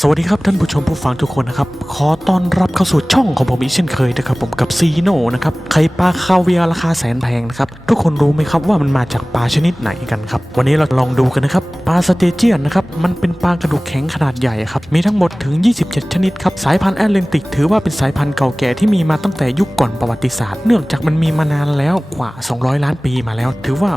สวัสดีครับท่านผู้ชมผู้ฟังทุกคนนะครับขอต้อนรับเข้าสู่ช่องของผมอีกเช่นเคยนะครับผมกับซีโนนะครับไข่ปลาคาเวียร์ราคาแสนแพงนะครับทุกคนรู้ไหมครับว่ามันมาจากปลาชนิดไหนกันครับวันนี้เราลองดูกันนะครับปลาสเตเจียนนะครับมันเป็นปลากระดูกแข็งขนาดใหญ่ครับมีทั้งหมดถึง 27 ชนิดครับสายพันธุ์แอตแลนติก ถือว่าเป็นสายพันธุ์เก่าแก่ที่มีมาตั้งแต่ยุคก่อนประวัติศาสตร์ เนื่องจากมันมีมานานแล้วกว่า 200 ล้านปีมาแล้ว ถือว่า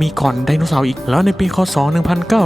มีก่อนไดโนเสาร์อีกแล้วในปีคศ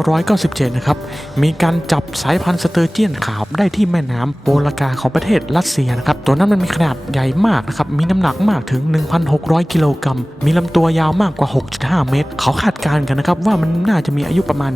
1997 นะครับมีการจับสายพันธุ์สเตอร์เจียนขาวได้ที่แม่น้ำโบลากาของประเทศรัสเซียนะครับ ตัวนั้นมันมีขนาดใหญ่มากนะครับ มีน้ำหนักมากถึง 1,600 กิโลกรัม มีลำตัวยาวมากกว่า 6.5 เมตร เขาคาดการณ์กันนะครับว่ามันน่าจะมีอายุประมาณ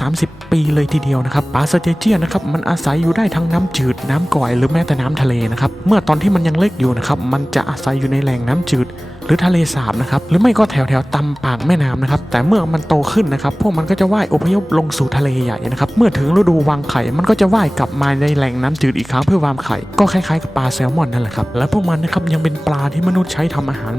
130 ปีเลยทีเดียวนะครับ ปลาสเตเจียนะครับ มันอาศัยอยู่ได้ทั้งน้ำจืด น้ำก่อยหรือแม้แต่น้ำทะเลนะครับ เมื่อตอนที่มันยังเล็กอยู่นะครับ มันจะอาศัยอยู่ในแหล่งน้ำจืดหรือทะเลสาบนะครับหรือไม่ก็แถวแถวตำปากแม่น้ำนะครับแต่เมื่อมันโตขึ้นนะครับพวกมันก็จะว่ายอพยพลงสู่ทะเลใหญ่นะครับเมื่อถึงฤดูวางไข่มันก็จะว่ายกลับมาในแหล่งน้ำจืดอีกครั้งเพื่อวางไข่ก็คล้ายๆกับปลาแซลมอนนั่นแหละครับและพวกมันนะครับยังเป็นปลาที่มนุษย์ใช้ทำอาหาร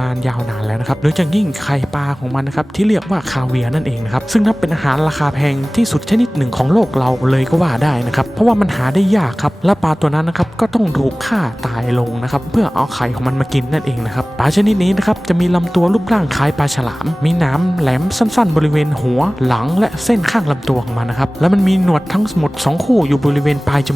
มายาวนานแล้วนะครับโดยเฉพาะยิ่งไข่ปลาของมันนะครับที่เรียกว่าคาเวียร์นั่นเองนะครับซึ่งนับเป็นอาหารราคาแพงที่สุดชนิดหนึ่งของโลกเราเลยก็ว่าได้นะครับเพราะว่ามันหาได้ยากครับและปลาตัวนั้นนะครับก็ต้องถูกฆ่าตายลงนะครับเพื่อเอาไข่ของมันมากินนั่นเองนะครับปลาชนิดนี้นะครับจะมีลำตัวรูปร่างคล้ายปลาฉลาม มีหน้ำแหลมสั้นๆ บริเวณหัว หลังและเส้นข้างลำตัวของมันนะครับแล้วมันมีหนวดทั้งหมด2คู่อยู่บริเวณปลายจ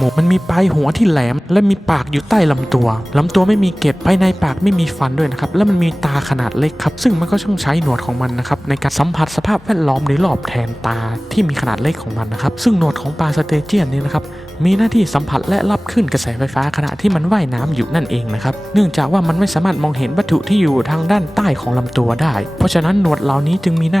มูกมันมีปลายหัวที่แหลม และมีปากอยู่ใต้ลำตัวลำตัวไม่มีเกล็ดภายในปากไม่มีฟันด้วยนะครับและมันมีตาขนาดเล็กครับ ซึ่งมันก็ต้องใช้หนวดของมันนะครับในการสัมผัสสภาพแวดล้อมโดยรอบแทนตาที่มีขนาดเล็กของมันนะครับซึ่งหนวดของปลาสเตเจียนนี่นะครับมีหน้าที่สัมผัสและรับขึ้นกระแสไฟฟ้าขณะที่มันว่ายน้ำอยู่นั่นเองนะครับ เนื่องจากว่ามันไม่สามารถมองเห็นวัตถุที่อยู่ทางด้านใต้ของลำตัวได้ เพราะฉะนั้นหนวดเหล่านี้จึงมีหน้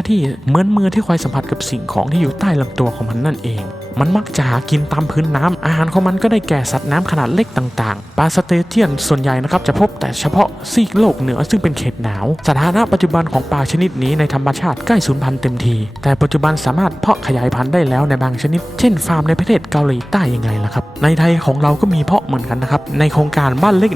าที่เหมือนมือที่คอยสัมผัสกับสิ่งของที่อยู่ใต้ลำตัวของมันนั่นเอง มันมักจะหากินตามพื้นน้ำอาหารของมันก็ได้แก่สัตว์น้ำขนาดเล็กต่างๆ ปลาสเตเจียนส่วนใหญ่นะครับจะพบแต่เฉพาะซีกโลกเหนือซึ่งเป็นเขตหนาว สถานะปัจจุบันของปลาชนิดนี้ในธรรมชาติใกล้สูญพันธุ์เต็มที แต่ปัจจุบันสามารถเพาะขยายพันธุ์ได้แล้วในบางชนิด เช่น ฟาร์มในประเทศเกาหลีใต้ยังไงล่ะครับ ในไทยของเราก็มีเพาะเหมือนกันนะครับ ในโครงการบ้านเล็ก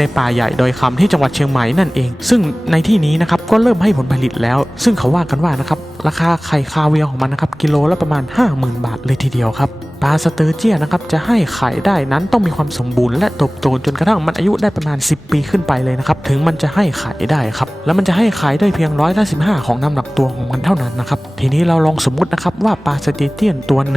ในป่าใหญ่โดยคำที่จังหวัดเชียงใหม่นั่นเอง ซึ่งในที่นี้นะครับก็เริ่มให้ผลผลิตแล้ว ซึ่งเขาว่ากันว่านะครับราคาไข่คาเวียร์ของมันนะครับกิโลละประมาณ 50,000 บาทเลยทีเดียวครับปลาสเตอร์เจียนะครับจะให้ไข่ได้นั้นต้องมีความสมบูรณ์และเติบโตจนกระทั่งมันอายุได้ประมาณ 10 ปีขึ้นไปเลยนะครับถึงมันจะให้ไข่ได้ครับ แล้วมันจะให้ไข่ได้เพียงร้อยละสิของน้ำหนักตัวของมันเท่านั้นนะครับ ทีนี้เราลองสมมุตินะครับว่าปลาสเตอร์เจียนตัวห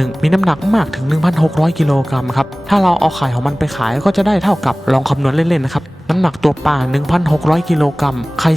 นึ่งมีน้ำหนักมากถึง 1,600 กิโลกรัมครับ ถ้าเราเอาไข่ของมันไปขายก็จะได้เท่ากับลองคำนวณเล่นๆนะครับ น้ำหนักตัวปลา 1,600 กิโลกรัม ไข่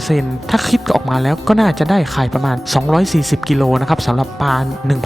15%ถ้าคิดออกมาแล้วก็น่าจะได้ไข่ประมาณ 240 กิโลนะครับสำหรับปลา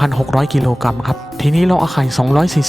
1,600 กิโลกรัมครับ ทีนี้เราเอาไข่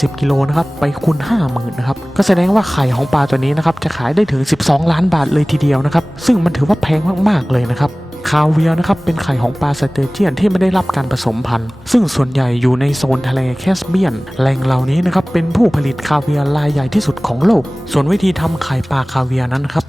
240 กิโลนะครับไปคูณ 50,000นะครับ ก็แสดงว่าไข่ของปลาตัวนี้นะครับจะขายได้ถึง 12 ล้านบาทเลยทีเดียวนะครับ ซึ่งมันถือว่าแพงมาก ๆ เลยนะครับคาเวียร์นะครับเป็นไข่ของปลาสเตอร์เจียนที่ไม่ได้รับการผสมพันธุ์ ซึ่งส่วนใหญ่อยู่ในโซนทะเลแคสเบียน แหล่งเหล่านี้นะครับเป็นผู้ผลิตคาเวียร์รายใหญ่ที่สุดของโลก ส่วนวิธีทำไข่ปลาคาเวียร์นั้นครับ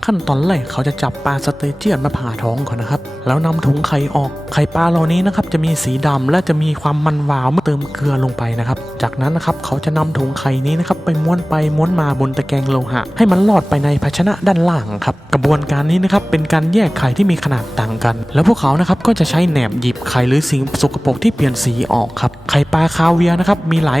ขั้นตอนแรกเขาจะจับปลาสเตอร์เจียนมาผ่าท้องก่อนนะครับ แล้วนำถุงไข่ออก ไข่ปลาเหล่านี้นะครับจะมีสีดำและจะมีความมันวาวเมื่อเติมเกลือลงไปนะครับ จากนั้นนะครับเขาจะนำถุงไข่นี้นะครับไปม้วนไปม้วนมาบนตะแกรงโลหะ ให้มันลอดไปในภาชนะด้านล่างครับ กระบวนการนี้นะครับเป็นการแยกไข่ที่มีขนาดต่างกัน แล้วพวกเขานะครับก็จะใช้แหนบหยิบไข่หรือสิ่งสกปรกที่เปลี่ยนสีออกครับ ไข่ปลาคาเวียนะครับมีหลาย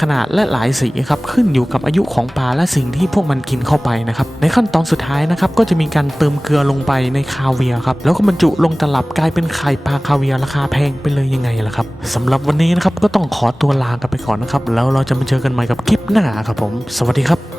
ขนาดและหลายสีครับขึ้นอยู่กับอายุของปลาและสิ่งที่พวกมันกินเข้าไปนะครับในขั้นตอนสุดท้ายนะครับก็จะมีีการเติมเกลือลงไปในคาเวียครับแล้วก็บรรจุลงตลับกลายเป็นไข่ปลาคาเวียร์ราคาแพงไปเลยยังไงล่ะครับสำหรับวันนี้นะครับก็ต้องขอตัวลากันไปก่อนนะครับแล้วเราจะมาเจอกันใหม่กับคลิปหน้าครับผม สวัสดีครับ